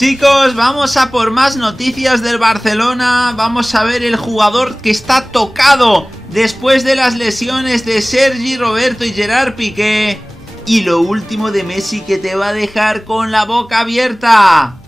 Chicos, vamos a por más noticias del Barcelona. Vamos a ver el jugador que está tocado después de las lesiones de Sergi Roberto y Gerard Piqué. Y lo último de Messi que te va a dejar con la boca abierta.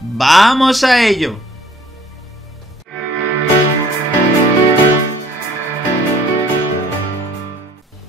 Vamos a ello.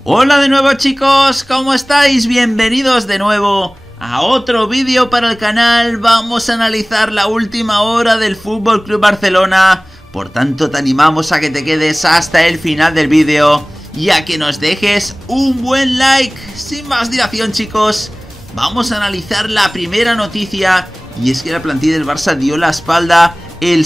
Hola de nuevo chicos, ¿cómo estáis? Bienvenidos de nuevo a otro vídeo para el canal. Vamos a analizar la última hora del Fútbol Club Barcelona. Por tanto, te animamos a que te quedes hasta el final del vídeo y a que nos dejes un buen like. Sin más dilación, chicos, vamos a analizar la primera noticia y es que la plantilla del Barça dio la espalda el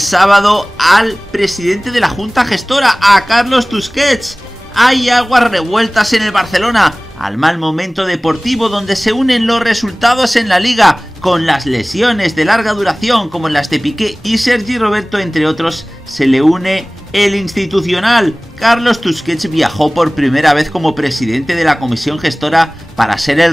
sábado al presidente de la Junta Gestora, a Carlos Tusquets hay aguas revueltas en el Barcelona, al mal momento deportivo donde se unen los resultados en la liga, con las lesiones de larga duración como las de Piqué y Sergi Roberto entre otros, se le une el institucional. Carlos Tusquets viajó por primera vez como presidente de la comisión gestora para ser el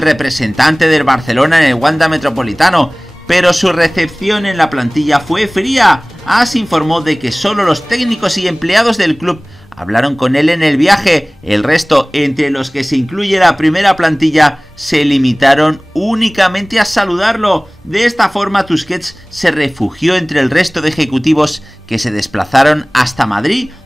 representante del Barcelona en el Wanda Metropolitano, pero su recepción en la plantilla fue fría. As informó de que solo los técnicos y empleados del club hablaron con él en el viaje, el resto, entre los que se incluye la primera plantilla, se limitaron únicamente a saludarlo. De esta forma Tusquets se refugió entre el resto de ejecutivos que se desplazaron hasta Madrid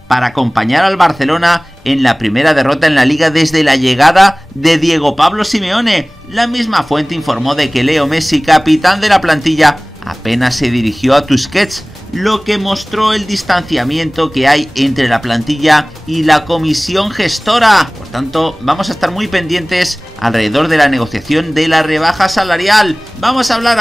para acompañar al Barcelona en la primera derrota en la liga desde la llegada de Diego Pablo Simeone. La misma fuente informó de que Leo Messi, capitán de la plantilla, apenas se dirigió a Tusquets lo que mostró el distanciamiento que hay entre la plantilla y la comisión gestora. Por tanto, vamos a estar muy pendientes alrededor de la negociación de la rebaja salarial. Vamos a hablar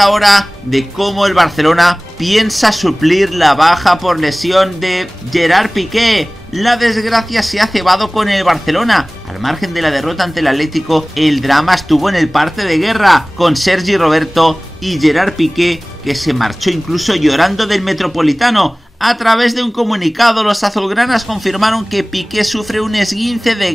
ahora de cómo el Barcelona piensa suplir la baja por lesión de Gerard Piqué. La desgracia se ha cebado con el Barcelona. Al margen de la derrota ante el Atlético, el drama estuvo en el parte de guerra, con Sergi Roberto y Gerard Piqué que se marchó incluso llorando del Metropolitano. A través de un comunicado, los azulgranas confirmaron que Piqué sufre un esguince de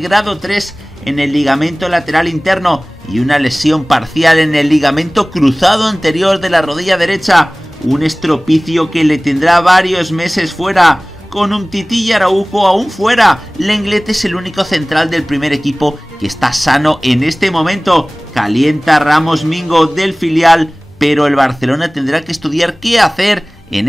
grado 3 en el ligamento lateral interno y una lesión parcial en el ligamento cruzado anterior de la rodilla derecha, un estropicio que le tendrá varios meses fuera. Con un Titi y Araujo aún fuera, Lenglet es el único central del primer equipo que está sano en este momento. Calienta Ramos Mingo del filial pero el Barcelona tendrá que estudiar qué hacer en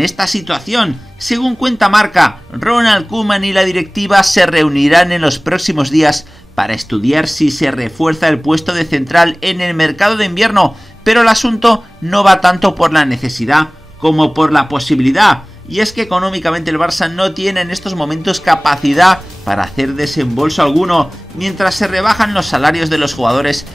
esta situación. Según cuenta Marca, Ronald Koeman y la directiva se reunirán en los próximos días para estudiar si se refuerza el puesto de central en el mercado de invierno, pero el asunto no va tanto por la necesidad como por la posibilidad y es que económicamente el Barça no tiene en estos momentos capacidad para hacer desembolso alguno. Mientras se rebajan los salarios de los jugadores,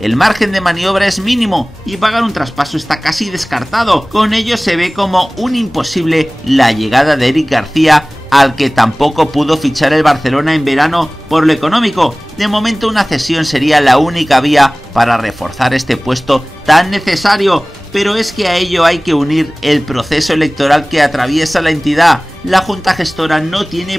el margen de maniobra es mínimo y pagar un traspaso está casi descartado. Con ello se ve como un imposible la llegada de Eric García al que tampoco pudo fichar el Barcelona en verano por lo económico. De momento una cesión sería la única vía para reforzar este puesto tan necesario pero es que a ello hay que unir el proceso electoral que atraviesa la entidad. La Junta Gestora no tiene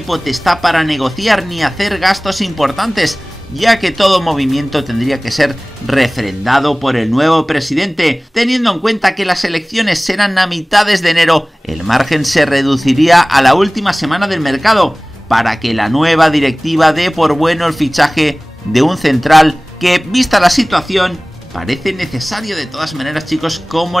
potestad para negociar ni hacer gastos importantes, ya que todo movimiento tendría que ser refrendado por el nuevo presidente. Teniendo en cuenta que las elecciones serán a mitades de enero, el margen se reduciría a la última semana del mercado, para que la nueva directiva dé por bueno el fichaje de un central que, vista la situación, Parece necesario de todas maneras chicos cómo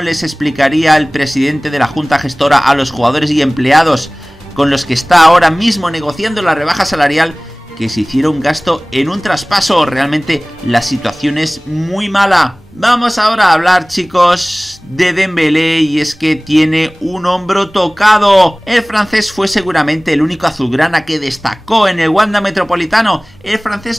les explicaría el presidente de la junta gestora a los jugadores y empleados con los que está ahora mismo negociando la rebaja salarial que se hiciera un gasto en un traspaso. Realmente la situación es muy mala. Vamos ahora a hablar, chicos, de Dembélé y es que tiene un hombro tocado. El francés fue seguramente el único azulgrana que destacó en el Wanda Metropolitano. El francés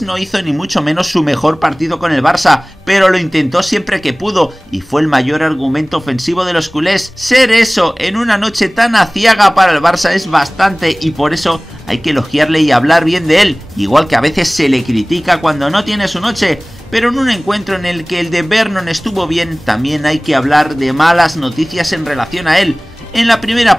no hizo ni mucho menos su mejor partido con el Barça, pero lo intentó siempre que pudo y fue el mayor argumento ofensivo de los culés. Ser eso en una noche tan aciaga para el Barça es bastante y por eso hay que elogiarle y hablar bien de él, igual que a veces se le critica cuando no tiene su noche pero en un encuentro en el que el de Vernon estuvo bien, también hay que hablar de malas noticias en relación a él. En la primera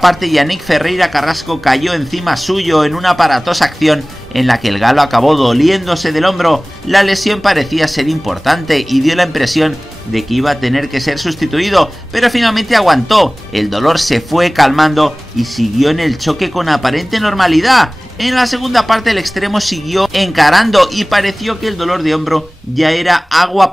parte, Yannick Ferreira Carrasco cayó encima suyo en una aparatosa acción en la que el galo acabó doliéndose del hombro. La lesión parecía ser importante y dio la impresión de que iba a tener que ser sustituido, pero finalmente aguantó. El dolor se fue calmando y siguió en el choque con aparente normalidad. En la segunda parte el extremo siguió encarando y pareció que el dolor de hombro ya era agua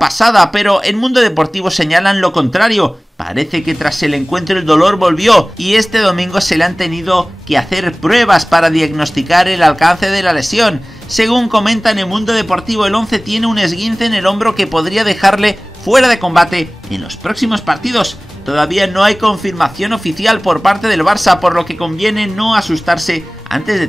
pasada, pero en Mundo Deportivo señalan lo contrario. Parece que tras el encuentro el dolor volvió y este domingo se le han tenido que hacer pruebas para diagnosticar el alcance de la lesión. Según comenta en el Mundo Deportivo, el 11 tiene un esguince en el hombro que podría dejarle fuera de combate en los próximos partidos. Todavía no hay confirmación oficial por parte del Barça, por lo que conviene no asustarse antes de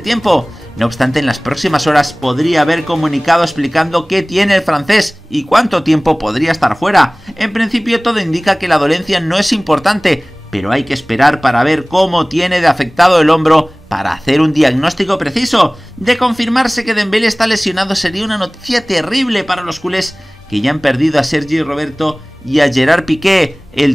tiempo. No obstante, en las próximas horas podría haber comunicado explicando qué tiene el francés y cuánto tiempo podría estar fuera. En principio todo indica que la dolencia no es importante, pero hay que esperar para ver cómo tiene de afectado el hombro para hacer un diagnóstico preciso. De confirmarse que Dembélé está lesionado sería una noticia terrible para los culés que ya han perdido a Sergi Roberto y a Gerard Piqué. El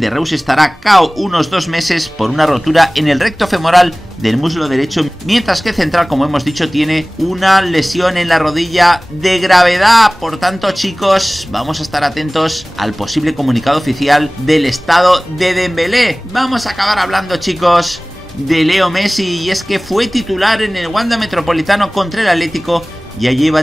de Reus estará cao unos dos meses por una rotura en el recto femoral del muslo derecho, mientras que Central, como hemos dicho, tiene una lesión en la rodilla de gravedad. Por tanto, chicos, vamos a estar atentos al posible comunicado oficial del estado de Dembélé. Vamos a acabar hablando, chicos, de Leo Messi y es que fue titular en el Wanda Metropolitano contra el Atlético ya lleva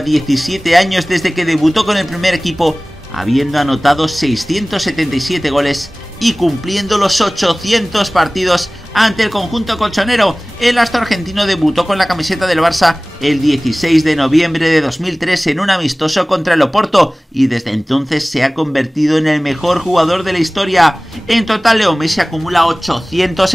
17 años desde que debutó con el primer equipo, habiendo anotado 677 goles y cumpliendo los 800 partidos ante el conjunto colchonero. El astro argentino debutó con la camiseta del Barça el 16 de noviembre de 2003 en un amistoso contra el Oporto y desde entonces se ha convertido en el mejor jugador de la historia. En total Leo Messi acumula 800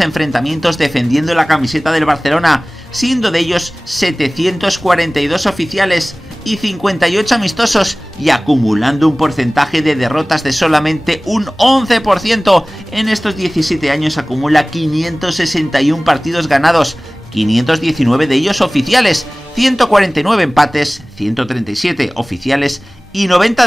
enfrentamientos defendiendo la camiseta del Barcelona, siendo de ellos 742 oficiales y 58 amistosos y acumulando un porcentaje de derrotas de solamente un 11%. En estos 17 años acumula 561 partidos ganados, 519 de ellos oficiales, 149 empates, 137 oficiales y 90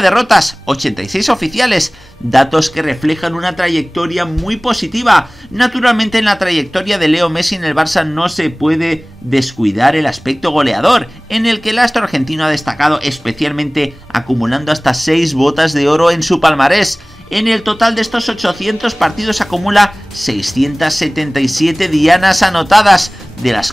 derrotas, 86 oficiales, datos que reflejan una trayectoria muy positiva. Naturalmente en la trayectoria de Leo Messi en el Barça no se puede descuidar el aspecto goleador, en el que el astro argentino ha destacado especialmente acumulando hasta 6 botas de oro en su palmarés. En el total de estos 800 partidos acumula 677 dianas anotadas, de las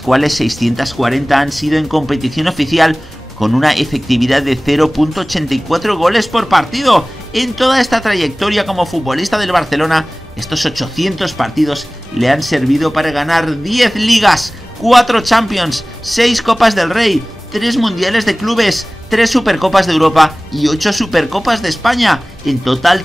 cuales 640 han sido en competición oficial con una efectividad de 0.84 goles por partido. En toda esta trayectoria como futbolista del Barcelona, estos 800 partidos le han servido para ganar 10 ligas, 4 Champions, 6 Copas del Rey, 3 Mundiales de Clubes, 3 Supercopas de Europa y 8 Supercopas de España. En total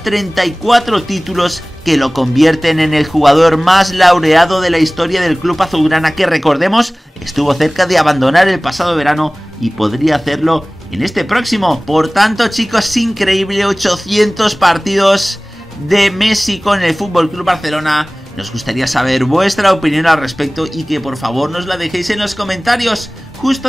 34 títulos que lo convierten en el jugador más laureado de la historia del club azulgrana que recordemos estuvo cerca de abandonar el pasado verano y podría hacerlo en este próximo. Por tanto chicos, increíble 800 partidos de Messi con el Fútbol Club Barcelona. Nos gustaría saber vuestra opinión al respecto y que por favor nos la dejéis en los comentarios justo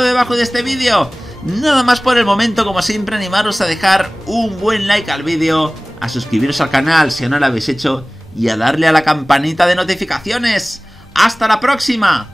debajo de este vídeo. Nada más por el momento, como siempre animaros a dejar un buen like al vídeo, a suscribiros al canal si no lo habéis hecho y a darle a la campanita de notificaciones. ¡Hasta la próxima!